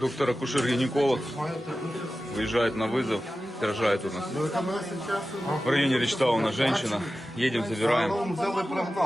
Доктор-акушер-гинеколог выезжает на вызов, рожает у нас. В районе Речтауна женщина. Едем, забираем.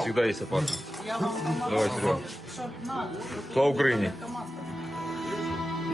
Всегда есть опасность. Давай, Серега. Слава Украине.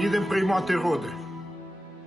Їдемо приймати роди.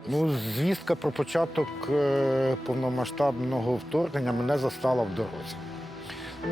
Ну, звістка про початок е, повномасштабного вторгнення мене застала в дорозі.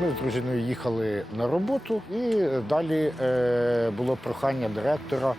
Ми з дружиною їхали на роботу, і далі е, було прохання директора,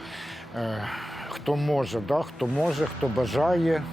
хто може, да, хто може, хто бажає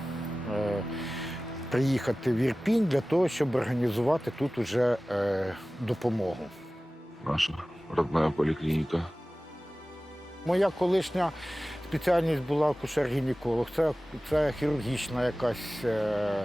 е, приїхати в Ірпінь для того, щоб організувати тут уже е, допомогу. Наша родная поликлиника. Моя колишня спеціальність була акушер-гінеколог. Це, це хірургічна якась е,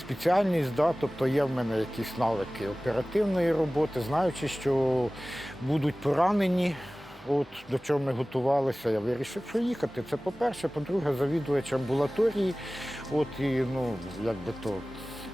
спеціальність, да? тобто є в мене якісь навики оперативної роботи, знаючи, що будуть поранені. От до чого ми готувалися, я вирішив, що їхати. Це по-перше, по-друге, завідувач амбулаторії. От і ну, якби то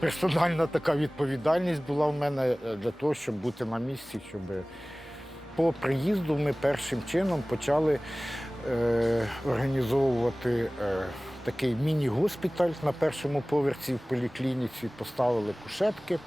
персональна така відповідальність була в мене е, для того, щоб бути на місці, щоб по приїзду ми першим чином почали е, організовувати е, такий міні-госпіталь на першому поверсі в поліклініці, поставили кушетки.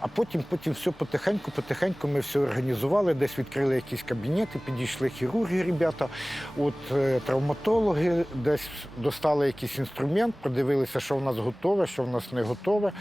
А потім, потім все потихеньку, потихеньку ми все організували, десь відкрили якісь кабінети, підійшли хірурги, ребята, от е, травматологи, десь достали якийсь інструмент, подивилися, що в нас готове, що в нас не готове.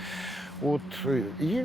От, е, і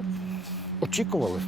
очікували,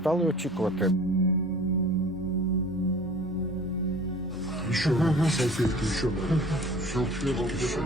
стали очікувати. Еще салфетки, еще давай. Салфетки еще.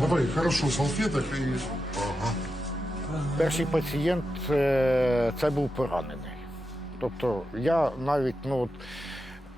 Давай, хорошо, салфеток и... Ага. Перший пацієнт е, це був поранений. Тобто я навіть ну,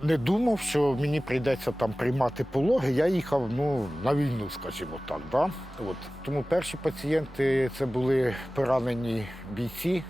не думав, що мені прийдеться там приймати пологи. Я їхав ну, на війну, скажімо так. Да? От. Тому перші пацієнти це були поранені бійці.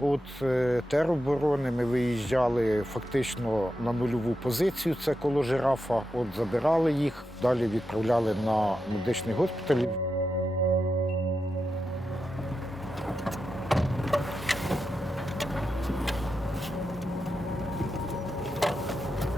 От е, тероборони ми виїжджали фактично на нульову позицію, це коло жирафа. От забирали їх, далі відправляли на медичний госпіталь.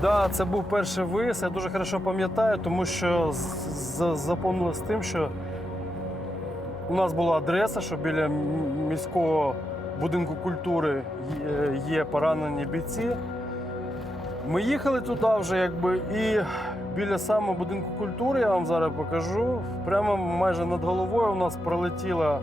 Да, це був перший виїзд. Я дуже хорошо пам'ятаю, тому що запомнилось тим, що у нас була адреса, що біля міського будинку культури є поранені бійці. Ми їхали туди вже, якби, і біля самого будинку культури, я вам зараз покажу, прямо майже над головою у нас пролетіла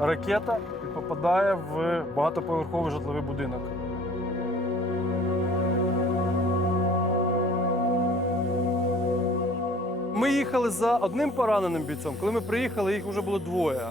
ракета і попадає в багатоповерховий житловий будинок. Їхали за одним пораненим бійцем. Коли ми приїхали, їх вже було двоє.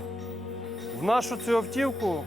В нашу цю автівку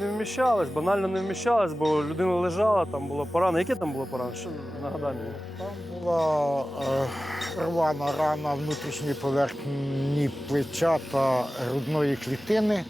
не вміщалось, банально не вміщалось, бо людина лежала, там було поранено. Яке там було поранення? Нагадай мені? Там була е, рвана рана внутрішньої поверхні плеча та грудної клітини.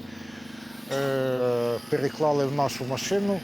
Е, переклали в нашу машину,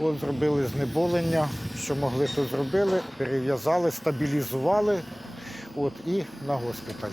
от, зробили знеболення, що могли, то зробили, перев'язали, стабілізували от, і на госпіталь.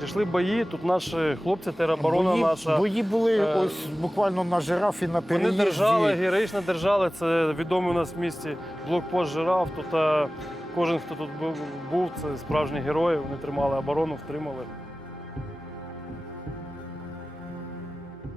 Пішли бої, тут наші хлопці, тероборона бої, наша. бої були Е, ось буквально на жирафі на Вони держали, героїчно держали. Це відомий у нас в місті блокпост жираф. Тут е, кожен, хто тут був, був, це справжні герої. Вони тримали оборону, втримали.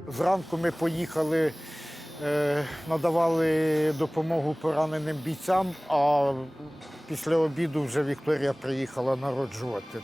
Зранку ми поїхали, надавали допомогу пораненим бійцям, а після обіду вже Вікторія приїхала народжувати.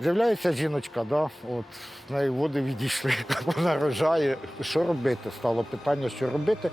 З'являється жіночка, да? От, з неї води відійшли, вона рожає. Що робити? Стало питання, що робити.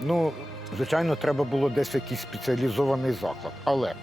Ну, звичайно, треба було десь якийсь спеціалізований заклад. Але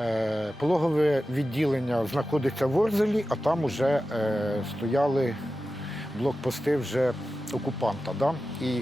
е, пологове відділення знаходиться в Орзелі, а там вже е, стояли блокпости вже окупанта. Да? І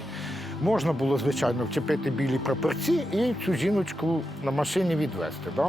можна було, звичайно, вчепити білі прапорці і цю жіночку на машині відвезти. Да?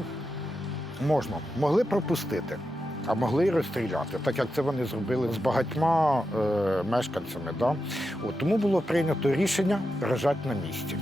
Можна, могли пропустити, а могли і розстріляти, так як це вони зробили з багатьма е, мешканцями. Да? От, тому було прийнято рішення рожати на місці.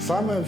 Саме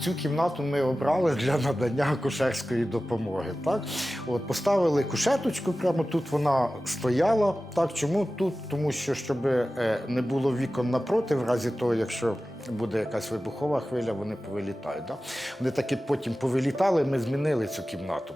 Цю кімнату ми обрали для надання акушерської допомоги. Так? От, поставили кушеточку, прямо тут вона стояла. Так, чому тут? Тому що щоб е, не було вікон напроти, в разі того, якщо буде якась вибухова хвиля, вони повилітають. Да? Вони таки потім повилітали, ми змінили цю кімнату.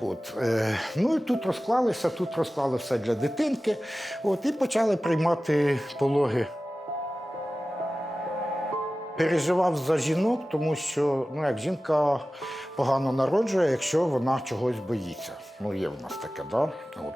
От, е, ну і тут розклалися, тут розклали все для дитинки. От, і почали приймати пологи переживав за жінок, тому що ну, як жінка погано народжує, якщо вона чогось боїться. Ну, є в нас таке, да? От.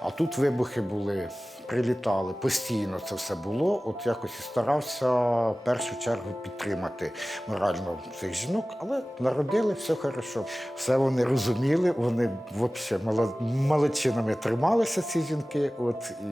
А тут вибухи були, прилітали, постійно це все було. От якось і старався в першу чергу підтримати морально цих жінок, але народили все хорошо. Все вони розуміли, вони взагалі молодчинами трималися, ці жінки. От, і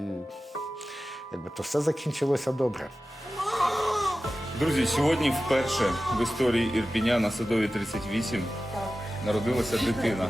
якби то все закінчилося добре. Друзі, сьогодні вперше в історії Ірпіня на Садовій 38 народилася дитина.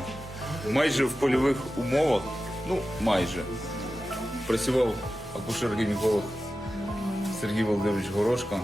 Майже в польових умовах, ну майже. Працював акушер-гінеколог Сергій Володимирович Горошко.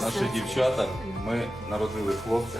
Наші дівчата, ми народили хлопця,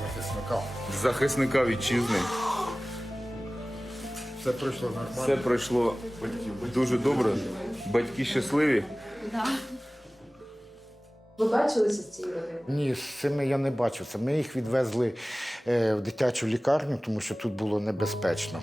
Захисника. захисника вітчизни. Все пройшло нормально. Все пройшло дуже добре. Батьки щасливі. Ви бачилися з цією родиною? Ні, з цими я не бачився. Ми їх відвезли е, в дитячу лікарню, тому що тут було небезпечно.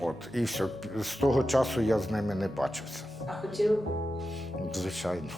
От, і все. З того часу я з ними не бачився. А хотіли б? Звичайно.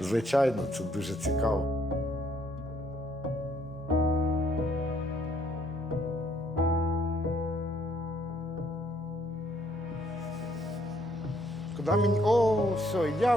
Звичайно, це дуже цікаво.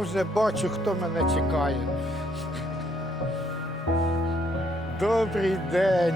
Вже бачу, хто мене чекає. Добрий день.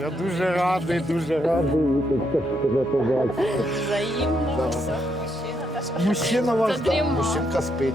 Я дуже радий, дуже радий. тебе побачити. Взаємно, все, мужчина. Мужчина вас да, мужчинка спить.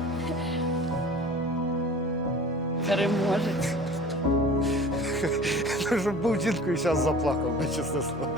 Переможець. Щоб був жінкою, зараз заплакав, би чесне слово.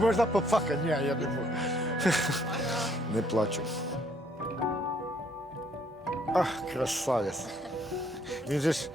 Можна поплакати? Ні, я не можу. Не плачу. Ах, красавець. Він же ж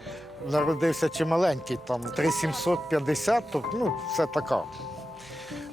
народився чималенький, там 3750, то ну, це така.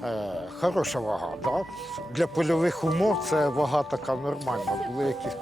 Е, хороша вага, да? Для польових умов це вага така нормальна. Були якісь.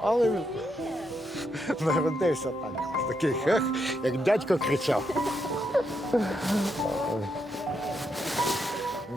Але народився так, такий хех, як дядько кричав.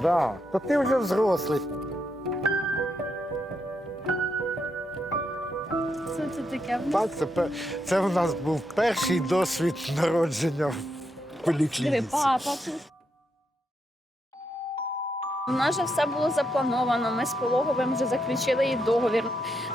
Да, то ти вже взрослий. Це таке? Так, це, пе- це в нас був перший досвід народження в Диви, поліклініці. папа тут. У нас же все було заплановано. Ми з пологовим вже заключили її договір.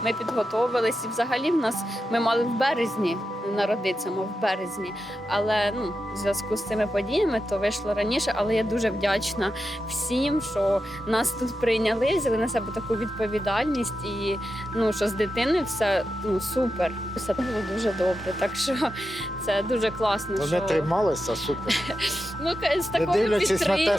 Ми підготовились. І взагалі в нас ми мали в березні народитися, мов в березні. Але ну, в зв'язку з цими подіями то вийшло раніше. Але я дуже вдячна всім, що нас тут прийняли, взяли на себе таку відповідальність і ну, що з дитиною все ну, супер. Все було дуже добре. Так що це дуже класно. Вони що... трималися супер. Ну, з Не дивлячись на те,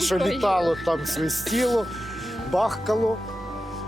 що літало, там свистіло, бахкало,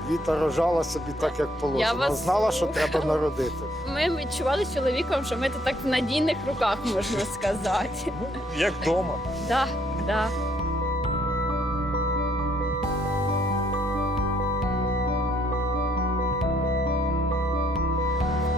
Віта рожала собі так, як положено. Я вас- Знала, що треба народити. Ми відчували з чоловіком, що ми тут так в надійних руках, можна сказати. Як вдома. Да, да.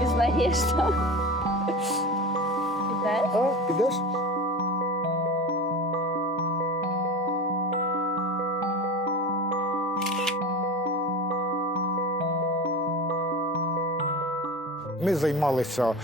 Пізнаєш, так? Ідеш? А, підеш? Ми займалися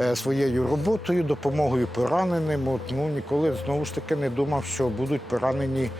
е, своєю роботою, допомогою пораненим. От, ну, ніколи знову ж таки не думав, що будуть поранені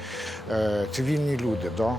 е, цивільні люди. Да?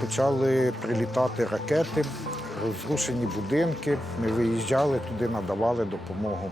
Почали прилітати ракети, розрушені будинки. Ми виїжджали туди, надавали допомогу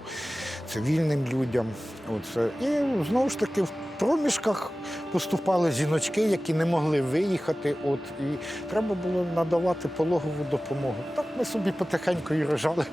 цивільним людям. Оце. І знову ж таки в проміжках поступали жіночки, які не могли виїхати. От, і треба було надавати пологову допомогу. Так ми собі потихеньку і рожали.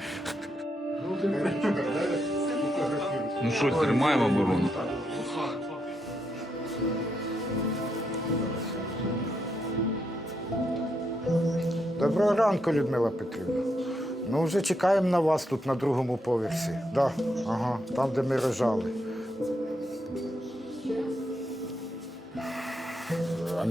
Ну що, тримаємо оборону. Доброго ранку, Людмила Петрівна. Ну, вже чекаємо на вас тут на другому поверсі. Да, ага, там, де ми рожали.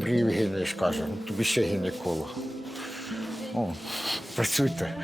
Андрій Євгенійович каже, «Ну, тобі ще гінеколог. О, працюйте.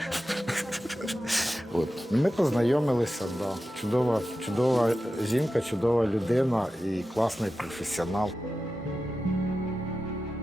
От. Ми познайомилися, да. чудова, чудова жінка, чудова людина і класний професіонал.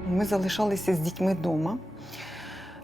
Ми залишалися з дітьми вдома.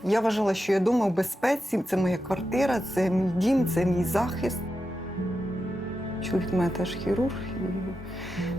Я вважала, що я вдома в безпеці, це моя квартира, це мій дім, це мій захист. Чоловік мене теж хірург,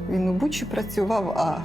і він у Бучі працював, а,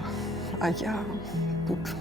а я тут.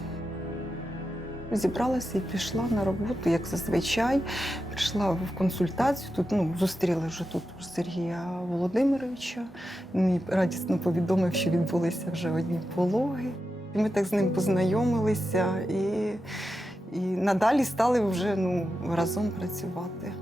Зібралася і пішла на роботу, як зазвичай. Прийшла в консультацію. Тут ну, зустріла вже тут Сергія Володимировича. Мені радісно повідомив, що відбулися вже одні пологи. І ми так з ним познайомилися і, і надалі стали вже ну, разом працювати.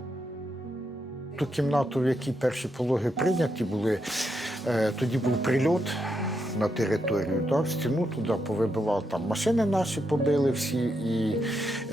Ту кімнату, в якій перші пологи прийняті були, е, тоді був прильот на територію. Так, стіну туди повибивав там машини наші побили всі, і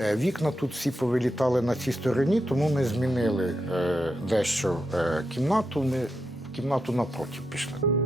е, вікна тут всі повилітали на цій стороні, тому ми змінили е, дещо е, кімнату. Ми в кімнату напротив пішли.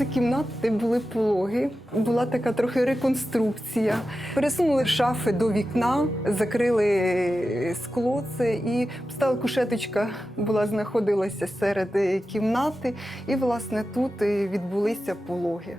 Це кімната, де були пологи. Була така трохи реконструкція. Пересунули шафи до вікна, закрили скло це і стала кушеточка була знаходилася серед е, кімнати. І, власне, тут е, відбулися пологи.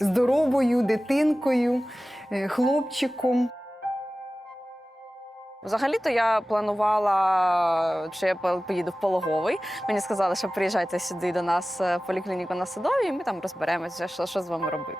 Здоровою дитинкою, е, хлопчиком. Взагалі-то я планувала, що я поїду в пологовий. Мені сказали, що приїжджайте сюди до нас е, в поліклініку на садовій, і ми там розберемося, що, що з вами робити.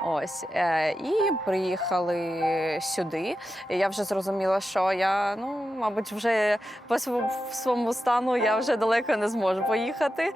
Ось е, і приїхали сюди. І я вже зрозуміла, що я, ну, мабуть, вже по своєму стану я вже далеко не зможу поїхати.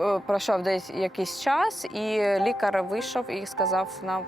Е, Пройшов десь якийсь час, і лікар вийшов і сказав нам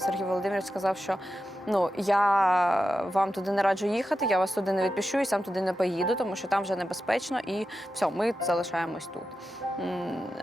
Сергій Володимирович сказав, що ну я вам туди не раджу їхати, я вас туди не відпущу і сам туди не поїду, тому що там вже небезпечно, і все, ми залишаємось тут.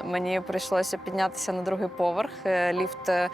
Мені прийшлося піднятися на другий поверх. Е, Ліфт, е,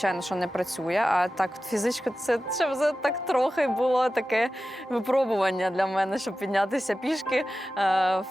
звичайно, що не працює. А так фізично це, вже так трохи було таке випробування для мене, щоб піднятися пішки е, в,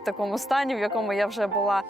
в такому стані, в якому я вже була.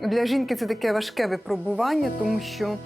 Для жінки це таке важке випробування, тому що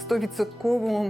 стовідсотково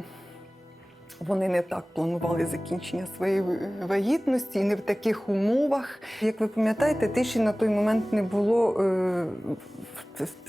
вони не так планували закінчення своєї вагітності і не в таких умовах. Як ви пам'ятаєте, тиші на той момент не було е,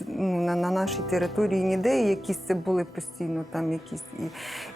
на, на нашій території ніде. І якісь це були постійно там якісь і,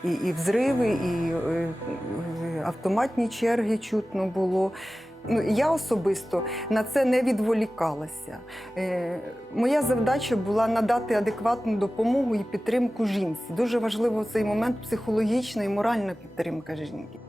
і, і взриви, і е, е, автоматні черги чутно було. Ну, я особисто на це не відволікалася. Е, моя завдача була надати адекватну допомогу і підтримку жінці. Дуже важливо цей момент психологічна і моральна підтримка жінки.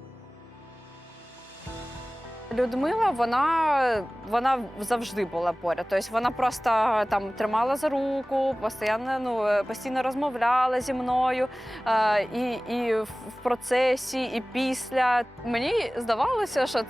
Людмила, вона, вона завжди була поряд. Тобто вона просто там тримала за руку, постійно, ну, е, постійно розмовляла зі мною е, і, і в процесі, і після. Мені здавалося, що е,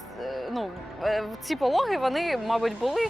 ну, е, ці пологи вони, мабуть, були.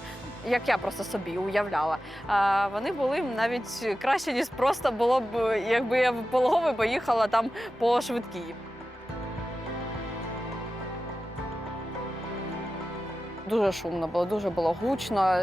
Як я просто собі уявляла, а вони були навіть краще, ніж просто було б, якби я в пологовий поїхала там по швидкій. Дуже шумно було, дуже було гучно,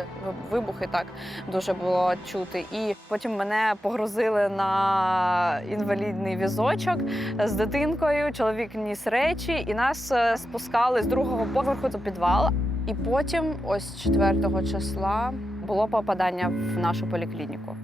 вибухи так дуже було чути. І потім мене погрузили на інвалідний візочок з дитинкою. Чоловік ніс речі, і нас е, спускали з другого поверху до підвал. І потім, ось 4 числа, було попадання в нашу поліклініку.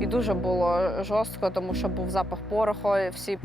І дуже було жорстко, тому що був запах пороху, всі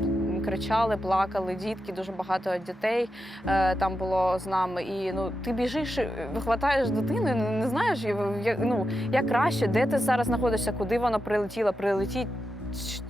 кричали, плакали, дітки, дуже багато дітей е, там було з нами. І ну, ти біжиш, е, вихватаєш дитину, не знаєш, як, ну, як краще, де ти зараз знаходишся, куди вона прилетіла, прилетіть.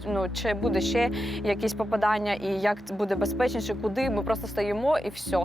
Ну, чи буде ще якісь попадання, і як буде безпечніше, куди ми просто стоїмо і все.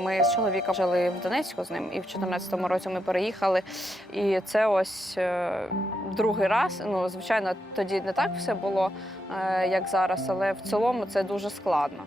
Ми з чоловіком жили в Донецьку з ним, і в 2014 році ми переїхали. І це ось е, другий раз. Ну, звичайно, тоді не так все було, е, як зараз, але в цілому це дуже складно.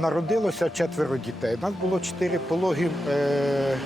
Народилося четверо дітей. У нас було чотири пологи е,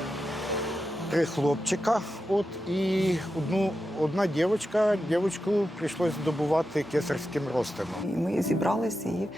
три хлопчика. От і одну одна дівчинка. Дівчинку прийшлось здобувати кесарським розтином. І ми зібралися і,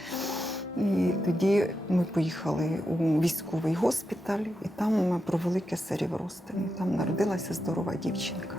і тоді ми поїхали у військовий госпіталь, і там ми провели кесарів розтин. Там народилася здорова дівчинка.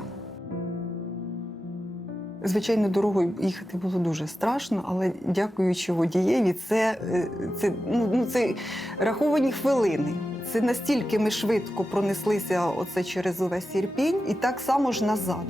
Звичайно, дорогою їхати було дуже страшно, але дякуючи водієві, це, е, це, ну, ну, це раховані хвилини. Це настільки ми швидко пронеслися оце через увесь Ірпінь, і так само ж назад.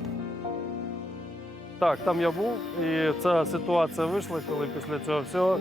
Так, там я був, і ця ситуація вийшла, коли після цього всього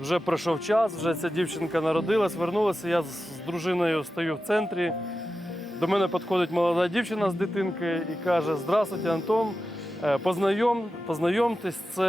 вже пройшов час, вже ця дівчинка народилась, вернулася. Я з дружиною стою в центрі. До мене підходить молода дівчина з дитинкою і каже: Здравствуйте, Антон. Е, Познайом, познайомтесь, це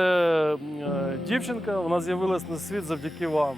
е, дівчинка, вона з'явилась на світ завдяки вам.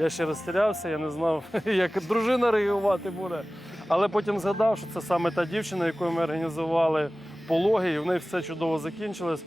Я ще розтірявся, я не знав, як дружина реагувати буде. Але потім згадав, що це саме та дівчина, якою ми організували пологи, і в неї все чудово закінчилось.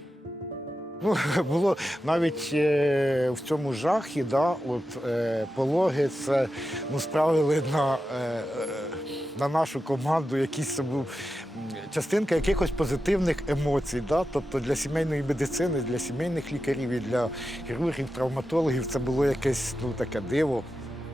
Ну, було навіть е, в цьому жахі, да, от, е, пологи це ну, справили на, е, е, на нашу команду якийсь це був частинка якихось позитивних емоцій. Да? Тобто для сімейної медицини, для сімейних лікарів і для хірургів, травматологів це було якесь ну, таке диво.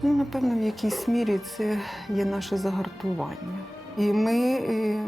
Ну, напевно, в якійсь мірі це є наше загартування. І ми е,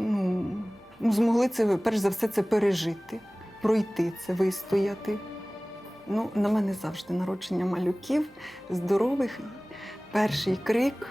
ну, змогли це, перш за все, це пережити, пройти це, вистояти. Ну, на мене завжди народження малюків, здорових. Перший крик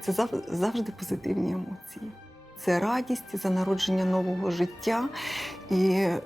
це завжди позитивні емоції. Це радість за народження нового життя і, е,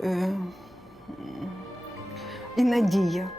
і надія.